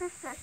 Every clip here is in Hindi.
क्या कर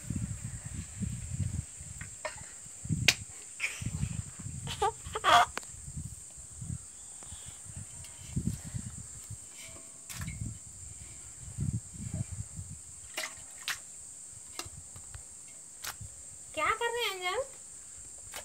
रहे हैं अंजल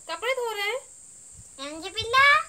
कपड़े धो रहे हैं? पिल्ला।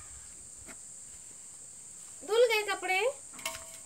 धुल गए कपड़े।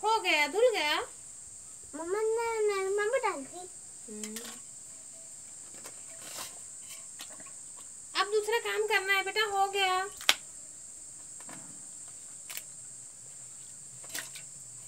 हो गया धुल गया। मम्मा ने नरमा डाल दी। है बेटा हो गया।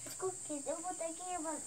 इसको कैसे पता कि ये बस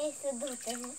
ऐसे धोते हैं।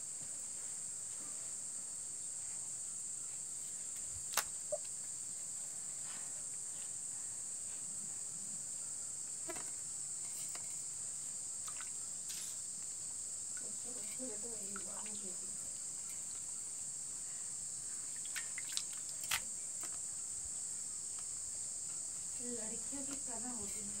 लड़कियों है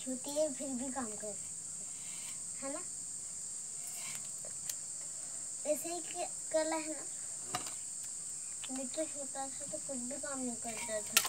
छोटी है, फिर भी काम कर है। ना? ऐसे ही कला है ना मैं छोटा सा तो कुछ भी काम नहीं करता था।